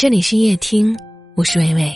这里是夜听，我是伟伟，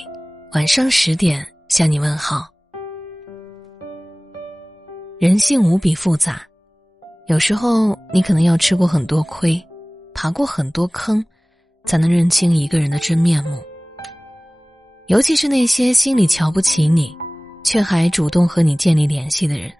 晚上十点向你问好。人性无比复杂，有时候你可能要吃过很多亏，爬过很多坑，才能认清一个人的真面目。尤其是那些心里瞧不起你，却还主动和你建立联系的人，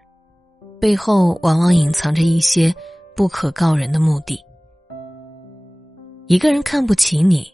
背后往往隐藏着一些不可告人的目的。一个人看不起你。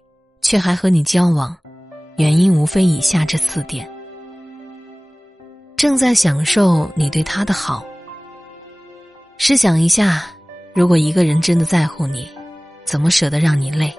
却还和你交往，原因无非以下这四点：正在享受你对他的好。试想一下，如果一个人真的在乎你，怎么舍得让你累？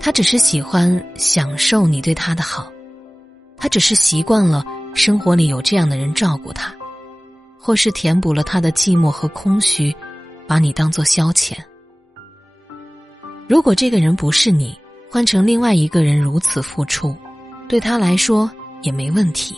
他只是喜欢享受你对他的好，他只是习惯了生活里有这样的人照顾他，或是填补了他的寂寞和空虚，把你当做消遣。如果这个人不是你。换成另外一个人如此付出，对他来说也没问题。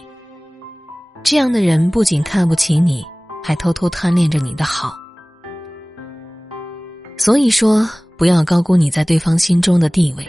这样的人不仅看不起你，还偷偷贪恋着你的好。所以说，不要高估你在对方心中的地位。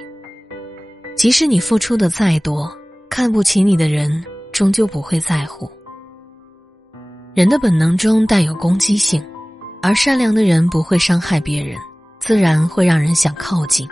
即使你付出的再多，看不起你的人终究不会在乎。人的本能中带有攻击性，而善良的人不会伤害别人，自然会让人想靠近。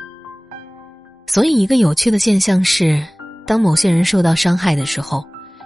所以，一个有趣的现象是，当某些人受到伤害的时候，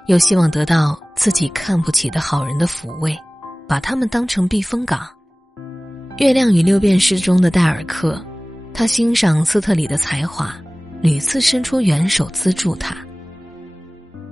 又希望得到自己看不起的好人的抚慰，把他们当成避风港。《月亮与六便士》中的戴尔克，他欣赏斯特里的才华，屡次伸出援手资助他。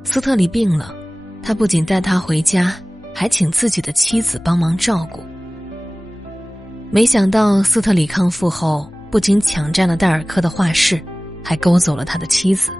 斯特里病了，他不仅带他回家，还请自己的妻子帮忙照顾。没想到斯特里康复后，不仅抢占了戴尔克的画室。还勾走了他的妻子。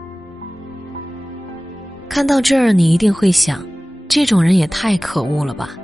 看到这儿，你一定会想，这种人也太可恶了吧？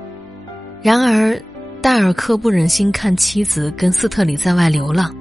然而，戴尔克不忍心看妻子跟斯特里在外流浪，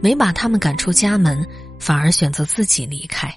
没把他们赶出家门，反而选择自己离开。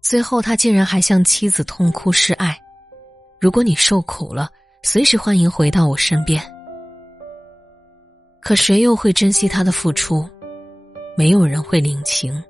最后，他竟然还向妻子痛哭示爱：“如果你受苦了，随时欢迎回到我身边。”可谁又会珍惜他的付出？没有人会领情。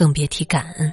更别提感恩，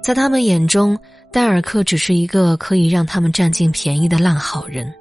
在他们眼中，戴尔克只是一个可以让他们占尽便宜的烂好人。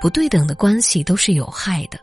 不对等的关系都是有害的，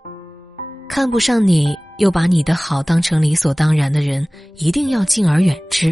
看不上你又把你的好当成理所当然的人，一定要敬而远之，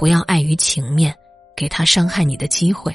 不要碍于情面，给他伤害你的机会。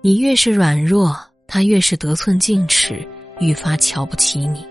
你越是软弱，他越是得寸进尺，愈发瞧不起你。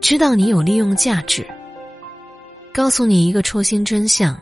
知道你有利用价值。告诉你一个戳心真相：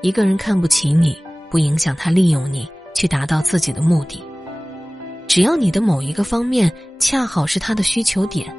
一个人看不起你，不影响他利用你去达到自己的目的。只要你的某一个方面恰好是他的需求点，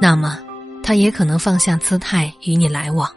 那么他也可能放下姿态与你来往。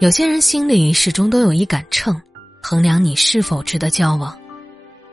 有些人心里始终都有一杆秤，衡量你是否值得交往，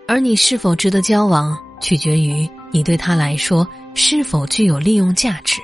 而你是否值得交往，取决于你对他来说是否具有利用价值。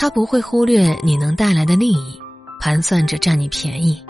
他不会忽略你能带来的利益，盘算着占你便宜，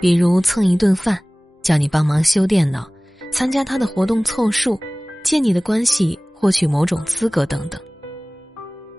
比如蹭一顿饭，叫你帮忙修电脑，参加他的活动凑数，借你的关系获取某种资格等等。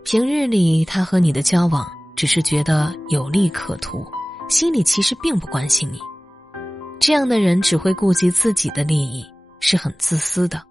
平日里他和你的交往只是觉得有利可图，心里其实并不关心你。这样的人只会顾及自己的利益，是很自私的。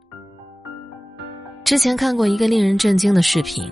之前看过一个令人震惊的视频。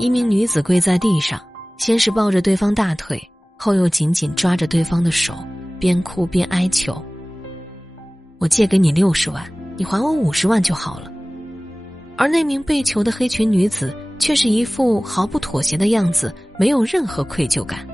一名女子跪在地上，先是抱着对方大腿，后又紧紧抓着对方的手，边哭边哀求：“我借给你六十万，你还我五十万就好了。”而那名被求的黑裙女子却是一副毫不妥协的样子，没有任何愧疚感，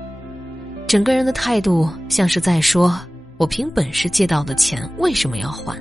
整个人的态度像是在说：“我凭本事借到的钱，为什么要还？”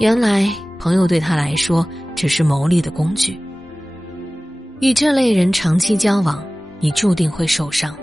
原来，朋友对他来说只是牟利的工具。与这类人长期交往，你注定会受伤。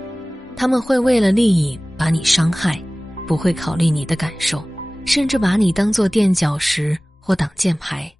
他们会为了利益把你伤害，不会考虑你的感受，甚至把你当做垫脚石或挡箭牌。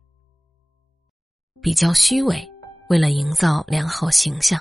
比较虚伪，为了营造良好形象。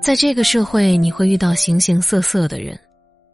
在这个社会，你会遇到形形色色的人，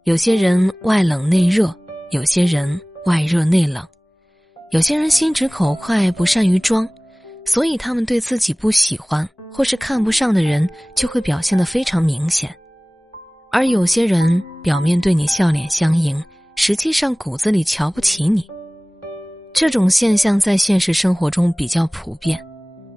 有些人外冷内热，有些人外热内冷，有些人心直口快，不善于装。所以，他们对自己不喜欢或是看不上的人，就会表现得非常明显；而有些人表面对你笑脸相迎，实际上骨子里瞧不起你。这种现象在现实生活中比较普遍，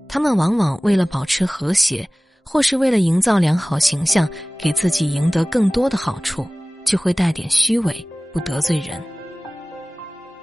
他们往往为了保持和谐，或是为了营造良好形象，给自己赢得更多的好处，就会带点虚伪，不得罪人。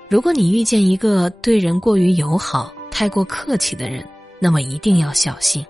如果你遇见一个对人过于友好、太过客气的人，那么一定要小心，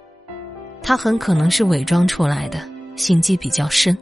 他很可能是伪装出来的，心机比较深。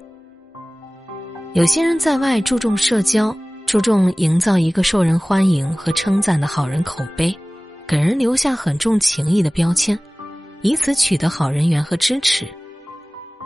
有些人在外注重社交。注重营造一个受人欢迎和称赞的好人口碑，给人留下很重情义的标签，以此取得好人缘和支持。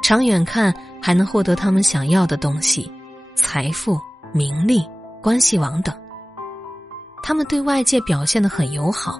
长远看，还能获得他们想要的东西：财富、名利、关系网等。他们对外界表现的很友好，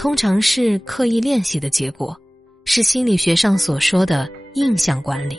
通常是刻意练习的结果，是心理学上所说的印象管理。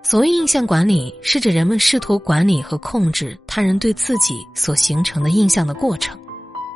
所谓印象管理，是指人们试图管理和控制他人对自己所形成的印象的过程，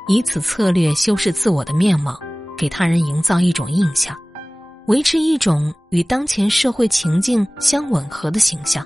以此策略修饰自我的面貌，给他人营造一种印象，维持一种与当前社会情境相吻合的形象。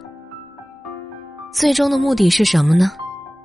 最终的目的是什么呢？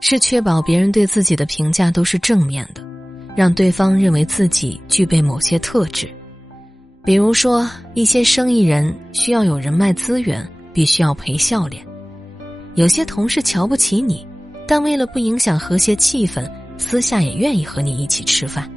是确保别人对自己的评价都是正面的，让对方认为自己具备某些特质。比如说，一些生意人需要有人脉资源。必须要陪笑脸，有些同事瞧不起你，但为了不影响和谐气氛，私下也愿意和你一起吃饭。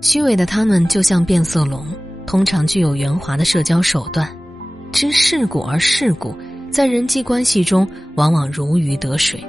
虚伪的他们就像变色龙，通常具有圆滑的社交手段，知世故而世故，在人际关系中往往如鱼得水。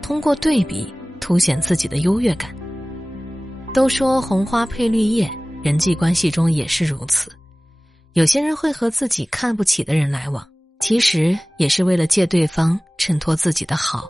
通过对比凸显自己的优越感。都说红花配绿叶，人际关系中也是如此。有些人会和自己看不起的人来往，其实也是为了借对方衬托自己的好，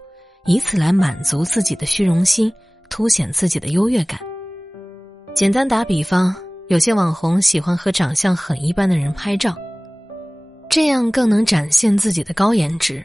以此来满足自己的虚荣心，凸显自己的优越感。简单打比方，有些网红喜欢和长相很一般的人拍照，这样更能展现自己的高颜值；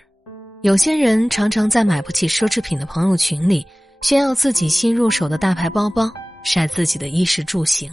有些人常常在买不起奢侈品的朋友群里炫耀自己新入手的大牌包包，晒自己的衣食住行。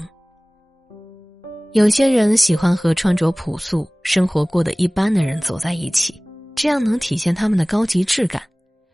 有些人喜欢和穿着朴素、生活过得一般的人走在一起，这样能体现他们的高级质感，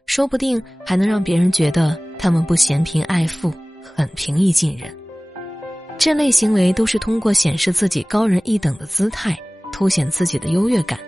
说不定还能让别人觉得他们不嫌贫爱富，很平易近人。这类行为都是通过显示自己高人一等的姿态，凸显自己的优越感，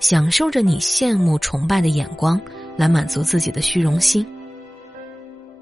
享受着你羡慕、崇拜的眼光，来满足自己的虚荣心。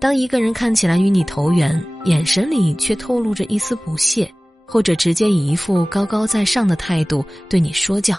当一个人看起来与你投缘，眼神里却透露着一丝不屑。或者直接以一副高高在上的态度对你说教，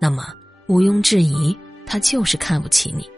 那么毋庸置疑，他就是看不起你。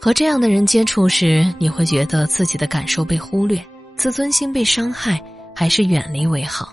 和这样的人接触时，你会觉得自己的感受被忽略，自尊心被伤害，还是远离为好。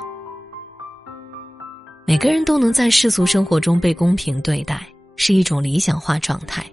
每个人都能在世俗生活中被公平对待，是一种理想化状态，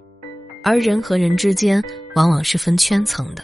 而人和人之间往往是分圈层的，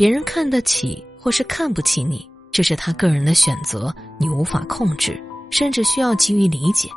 别人看得起或是看不起你。这是他个人的选择，你无法控制，甚至需要给予理解。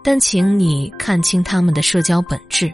但请你看清他们的社交本质。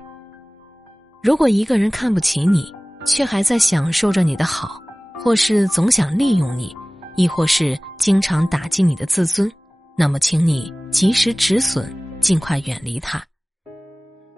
如果一个人看不起你，却还在享受着你的好，或是总想利用你，亦或是经常打击你的自尊，那么请你及时止损，尽快远离他。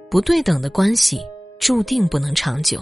不对等的关系注定不能长久。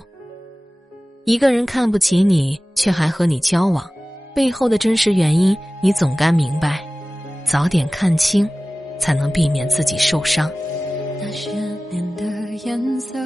一个人看不起你，却还和你交往。背后的真实原因，你总该明白，早点看清，才能避免自己受伤。那些年的颜色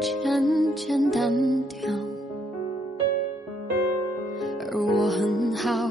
渐渐单调，而我很好，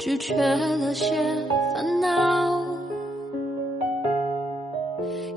只缺了些烦恼。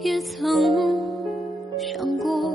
也曾想过，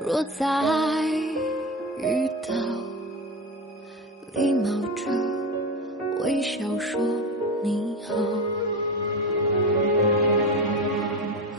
若再笑说你好，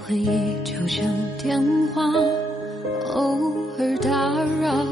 回忆就像电话，偶尔打扰。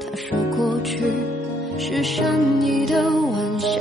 他说过去是善意的玩笑，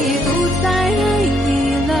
以不再爱你了，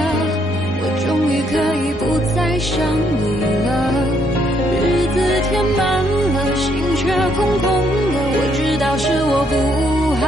我终于可以不再想你了。日子填满了，心却空空的。我知道是我不好，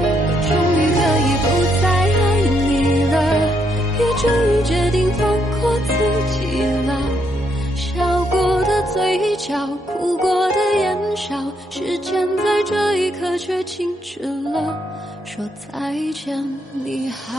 我终于可以不再爱你了，也终于决定放过自己了。笑过的嘴角哭过时间在这一刻却静止了，说再见，你好。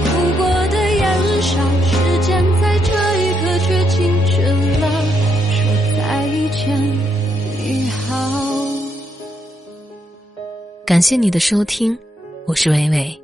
感谢你的收听，我是伟伟，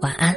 晚安。